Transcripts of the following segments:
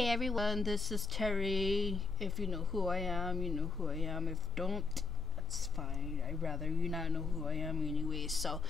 Hey everyone, this is Terry. If you know who I am, you know who I am. If don't, that's fine. I'd rather you not know who I am anyway. So,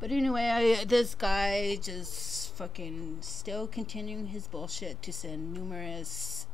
but anyway, I, this guy just fucking still continuing his bullshit to send numerous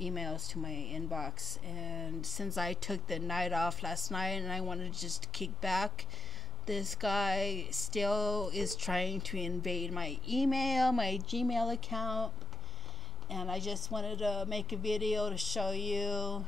emails to my inbox. And since I took the night off last night and I wanted to just kick back, this guy still is trying to invade my email, my Gmail account. And I just wanted to make a video to show you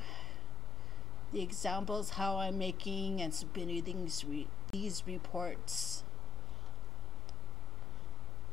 the examples how I'm making and submitting these, re these reports.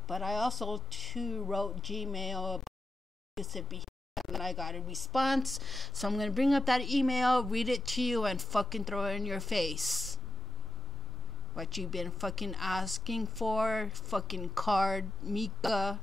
But I also too wrote Gmail and I got a response. So I'm gonna bring up that email, read it to you, and fucking throw it in your face. What you've been fucking asking for, fucking card, Mika.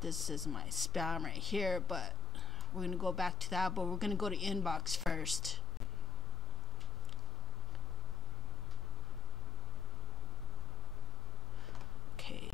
This is my spam right here, but we're gonna go back to that, but we're gonna go to inbox first. Okay,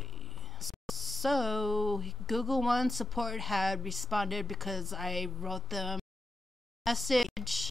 so Google One support had responded because I wrote them message.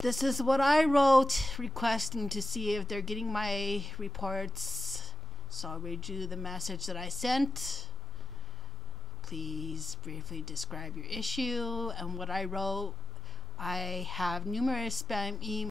This is what I wrote requesting to see if they're getting my reports. So I'll read you the message that I sent. Please briefly describe your issue and what I wrote. I have numerous spam emails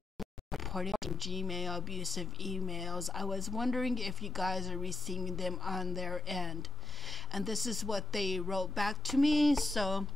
reporting Gmail abusive emails. I was wondering if you guys are receiving them on their end. And this is what they wrote back to me. So,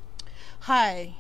hi,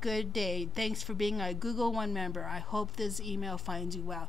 good day. Thanks for being a Google One member. I hope this email finds you well.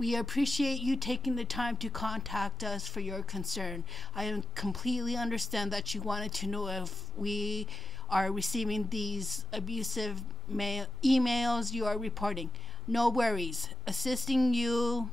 We appreciate you taking the time to contact us for your concern. I completely understand that you wanted to know if we are receiving these abusive mail emails you are reporting. No worries. Assisting you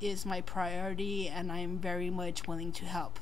is my priority and I am very much willing to help.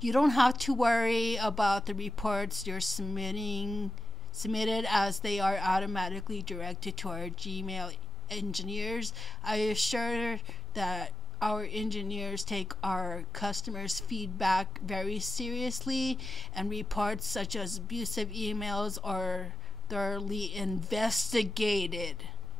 You don't have to worry about the reports you're submitting submitted as they are automatically directed to our Gmail engineers. I assure that our engineers take our customers' feedback very seriously, and reports such as abusive emails are thoroughly investigated.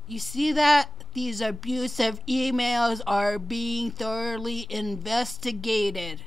You see that? These abusive emails are being thoroughly investigated.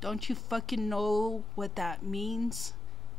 Don't you fucking know what that means?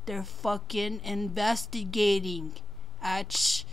They're fucking investigating at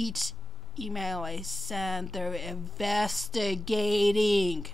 each email I send, they're investigating.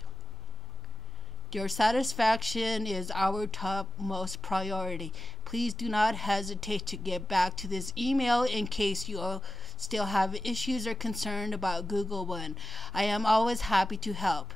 Your satisfaction is our top most priority. Please do not hesitate to get back to this email in case you still have issues or concerned about Google One. I am always happy to help.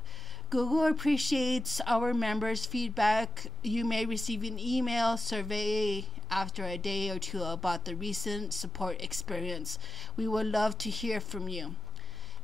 Google appreciates our members' feedback. You may receive an email survey after a day or two about the recent support experience. We would love to hear from you.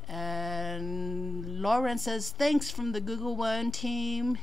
And Lauren says, thanks from the Google One team.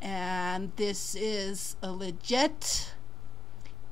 And this is a legit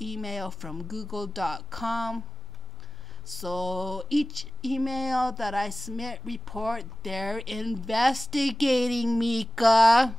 email from google.com. So each email that I submit report, they're investigating Mika.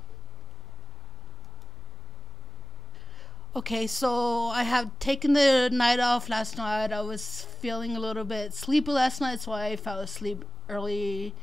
Okay, so I have taken the night off last night. I was feeling a little bit sleepy last night, so I fell asleep early.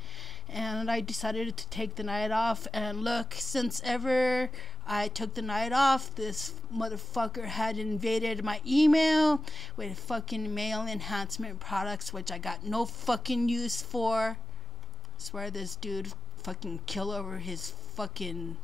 And I decided to take the night off. And look, since ever I took the night off, this motherfucker had invaded my email with fucking male enhancement products, which I got no fucking use for. I swear this dude fucking kill over his fucking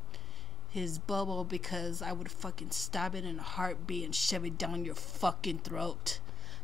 his bubble because I would fucking stab it in a heartbeat and shove it down your fucking throat.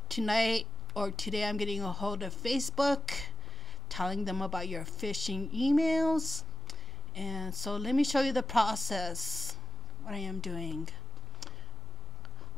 Tonight or today, I'm getting a hold of Facebook, telling them about your phishing emails. And so let me show you the process, what I am doing.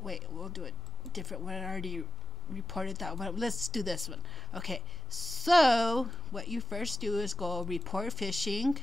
Wait, we'll do it different one. I already reported that one. Let's do this one. Okay, so what you first do is go report phishing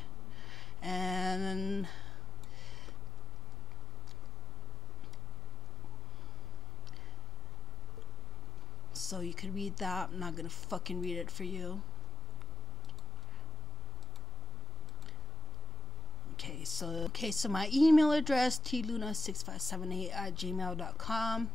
and so you can read that. I'm not gonna fucking read it for you. Okay, so okay, so my email address tluna6578 at gmail.com.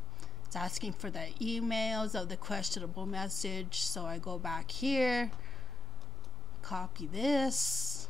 It's asking for the emails of the questionable message. So I go back here, copy this,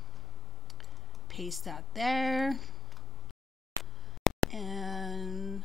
paste that there, and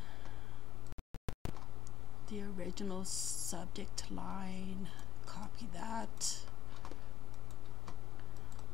the original subject line, copy that,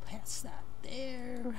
paste that there.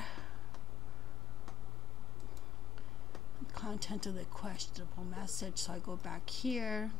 content of the questionable message. So I go back here,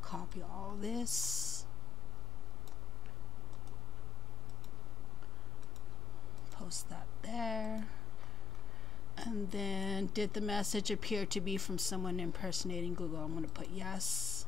copy all this, post that. And then, did the message appear to be from someone impersonating Google? I'm going to put yes.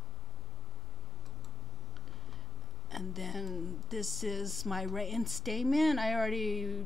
And then, this is my written statement. I already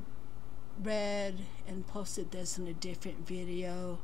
read and posted this in a different video,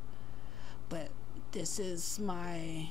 but this is my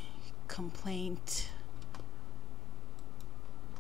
complaint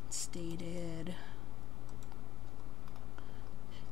stated.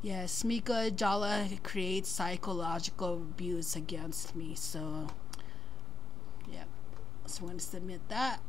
Yes, Mika Jala creates psychological abuse against me, so yeah. So I'm going to submit that.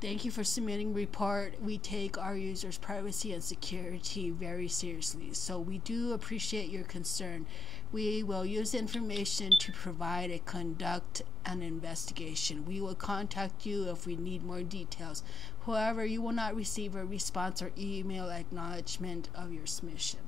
Thank you for submitting report. We take our users' privacy and security very seriously, so we do appreciate your concern. We will use information to provide a conduct an investigation. We will contact you if we need more details. However, you will not receive a response or email acknowledgement of your submission.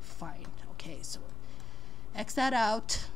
Fine. Okay, so X that out.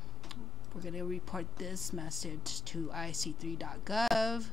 We're going to report this message to ic3.gov.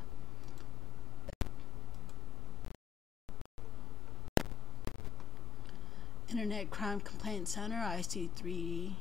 Internet Crime Complaint Center, IC3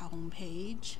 homepage.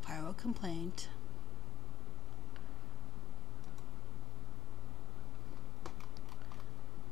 File a complaint.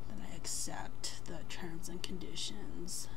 Then I accept the terms and conditions.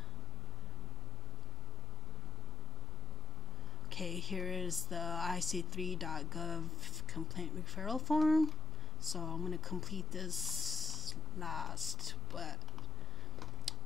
Okay, here is the ic3.gov complaint referral form. So I'm going to complete this last, but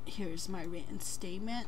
here's my written statement.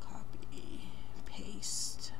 Copy, paste.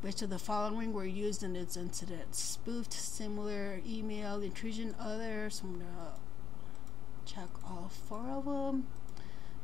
Which of the following were used in this incident? Spoofed, similar, email, intrusion, others. I'm to check all four of them.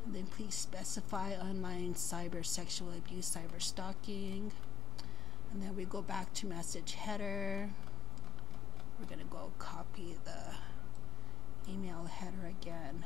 And then please specify online cyber sexual abuse, cyber stalking and then we go back to message header we're gonna go copy the email header again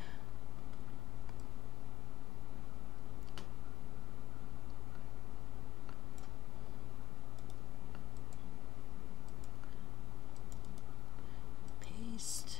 Paste.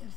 If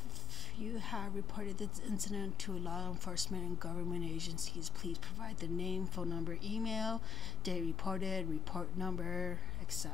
you have reported this incident to law enforcement and government agencies, please provide the name, phone number, email, date reported, report number, etc.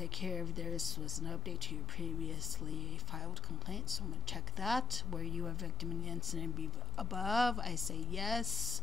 Click here if there was an update to your previously filed complaint. So I'm going to check that. Were you a victim in the incident above? I say yes.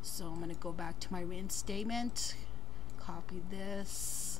So I'm going to go back to my written statement, copy this,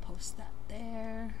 post that there.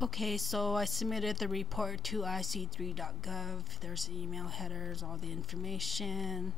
Okay, so I submitted the report to ic3.gov. There's email headers, all the information,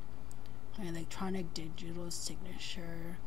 electronic digital signature.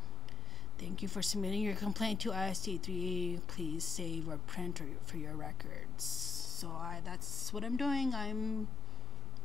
Thank you for submitting your complaint to IC3. Please save or print or for your records. So I that's what I'm doing. I'm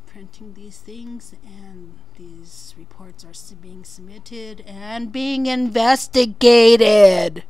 printing these things and these reports are being submitted and being investigated.